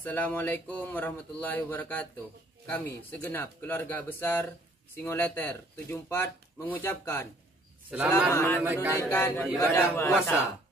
Assalamualaikum warahmatullahi wabarakatuh. Kami segenap keluarga besar Singoleter 74 mengucapkan selamat menunaikan ibadah puasa.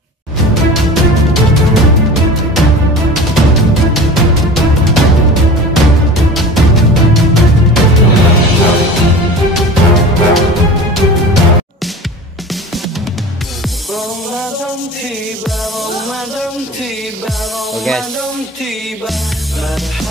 Oh guys,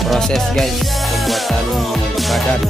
proses guys pembuatan badan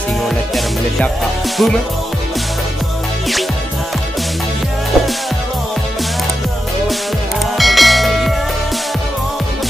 singoleter meledak. Boom. eh.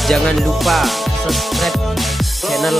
Jangan lupa subscribe channel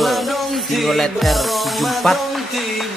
singoleter 74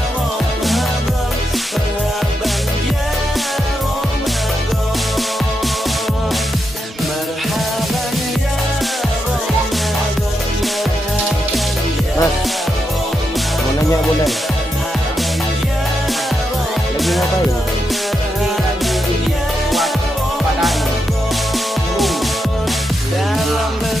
Oh,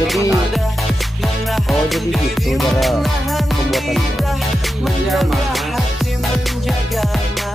jadi oh jadi gitu cara pembuatannya.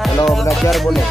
Kalau belajar boleh.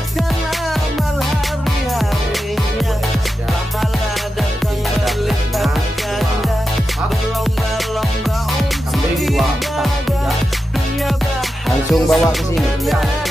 Langsung bawa ke sini.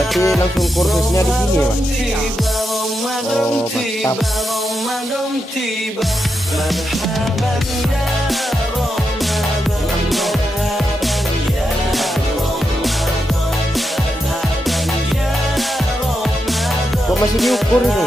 Berarti langsung kursusnya di sini ya? Oh, mantap. Kok masih diukur itu?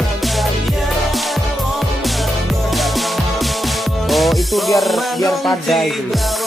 Oh, itu biar biar pada itu.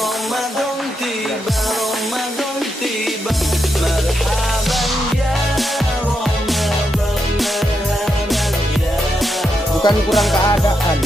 Bukan kurang keadaan.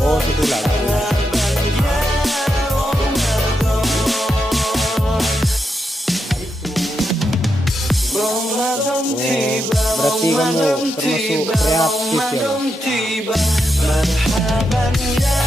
Oh, situ lah. Oh, berarti kamu termasuk kreatif ya?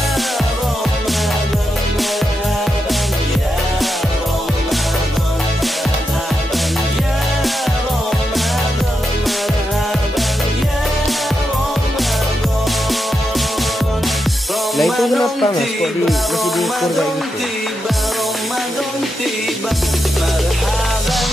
Kenapa mas kok di masih diukur kayak gitu?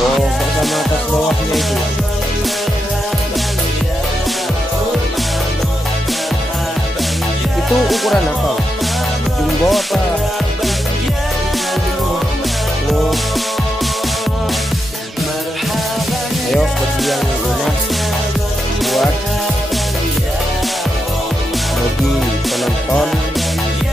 Oh bersama atas bawahnya itu. Itu ukuran apa?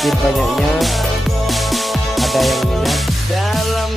Sedikit banyaknya ada yang minat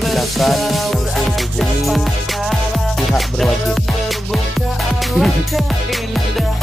silakan langsung hubungi pihak berwajib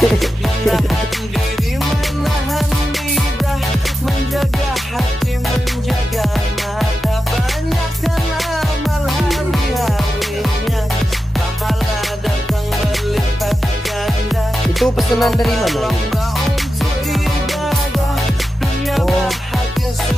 itu pesanan dari mana ini?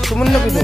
Sumenep itu.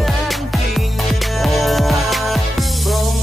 Oh.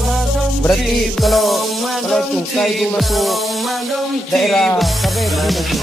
Berarti kalau kalau cungkai itu masuk daerah KBRI nanti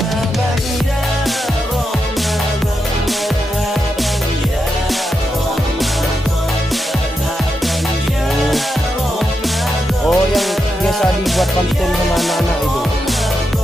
Oh yang biasa dibuat pantun sama anak-anak itu.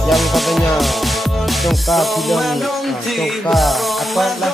Yang katanya Congka bilang nah, Congka apa lah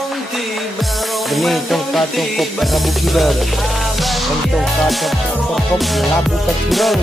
Ini congka congkop rabu kidal Dan congka congkop labu kecurang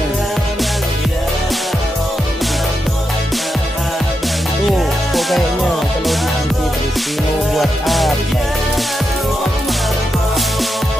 Itu kok kayaknya kalau diganti mau buat apa?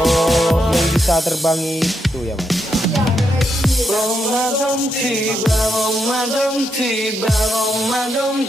Oh yang bisa terbangi itu ya mas.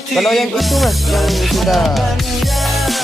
Kalau yang itu mas, yang sudah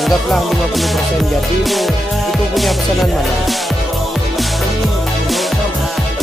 anggaplah 50% jadi itu itu punya pesanan mana?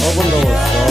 Oh Bondowoso.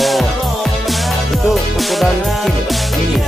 Itu ukuran kecil, ini.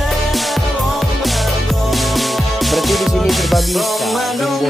Berarti di sini serba bisa,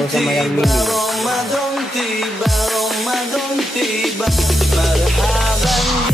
sama yang mini.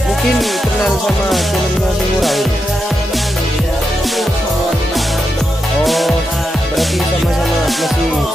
Mungkin kenal sama si Murah ini. Hmm.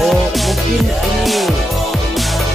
Oh, mungkin ini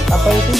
apa itu?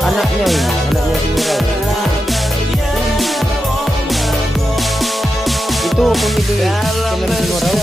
Anaknya ini, anaknya. Itu pemilik channel si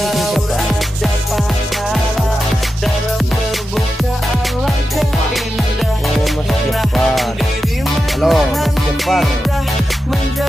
Jepar.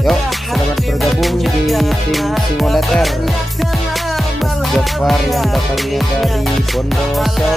Yuk, selamat bergabung di tim simulator. Mas Jepar yang datangnya dari Bondowoso.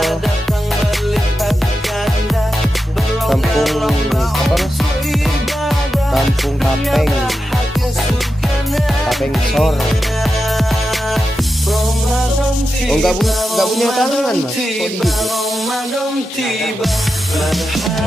Kampung apa Mas? Kampung Tapeng. Tapeng Sor. Oh, enggak punya enggak punya tangan, Mas. Kok digigit?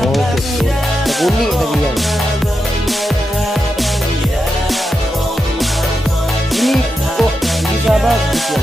Oh, betul. Tekuni tadi yang. Ya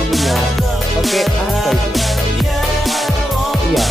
ininya. Pakai apa itu? Iya.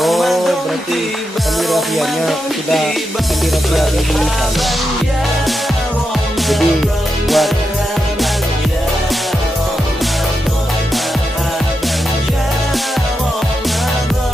Oh, berarti kaligrafianya sudah kaligrafi di sana. Jadi buat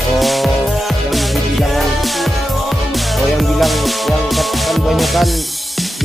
Oh, yang dibilang Oh, yang bilang yang kan banyak kan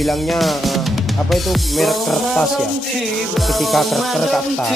bilangnya eh, apa itu merek kertas ya. Ketika kertas kertas.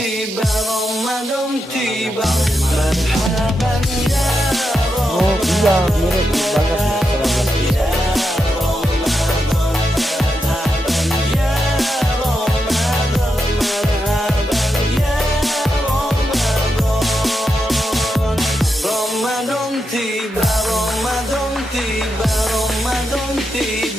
Oh, iya, mirip banget nih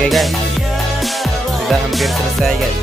Oke guys, sudah hampir selesai guys.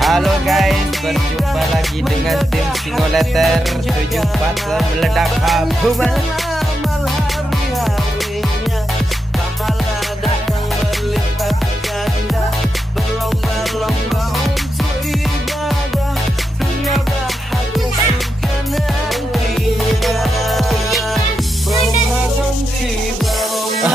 Halo guys, berjumpa lagi dengan tim Singoleter 74 meledak Abuma.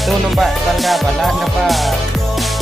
Itu numpak tangga balan apa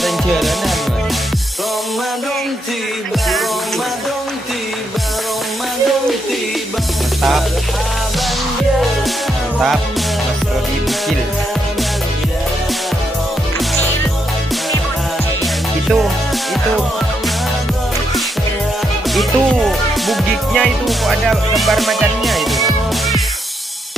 Renjeranan Mantap Mantap Mas Rodi Bukil Itu Itu. Itu bugiknya itu kok ada gambar macannya itu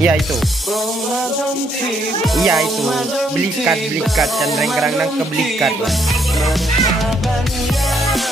iya itu. Iya itu. Belikat belikat. Candreng kerang nang ke belikat. Mas.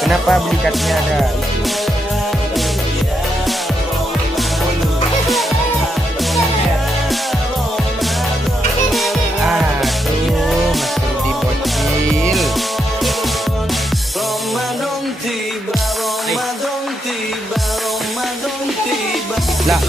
kenapa belikatnya ada itu? Aduh mas Rudi bocil. Lah,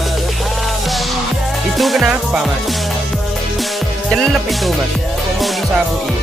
itu kenapa mas? Celep itu mas, kok mau disabui?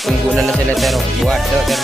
Tunggu nala seleter, waduh dan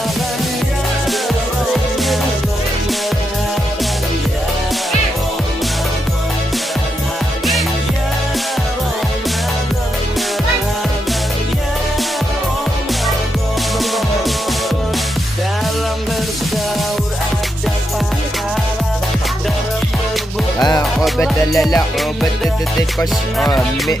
بدل لعوبة تتكش عمي.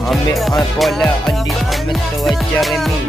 عمي عبولة عندي عم توجرمي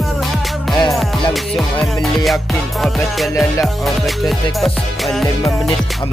آه لو سمع من اللي يكين عبت لا لا عبت تتكش اللي ما منت عم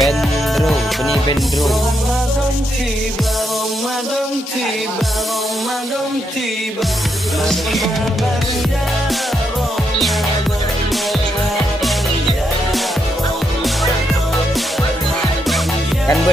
بندرو بني بندرو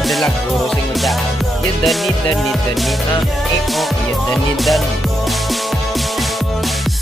bedelak guru sing ngucap ya dani dani dani a e o ya dani dan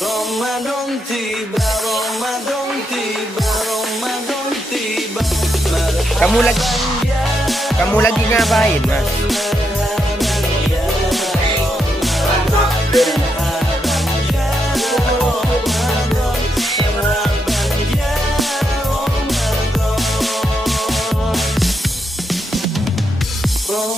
Ramadan tiba, Ramadan tiba, Ramadan tiba. kamu lagi kamu lagi ngapain mas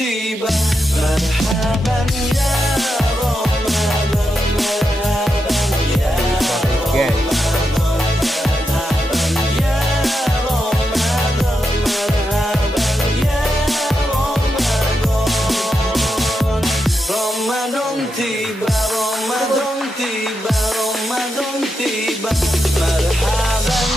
Ramadan tiba. Marhaban ya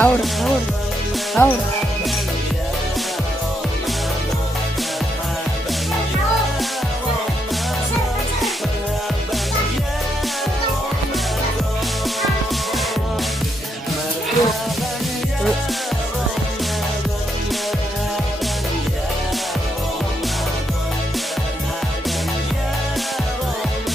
Ahora, ahora, ahora.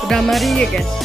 Udah mari ya guys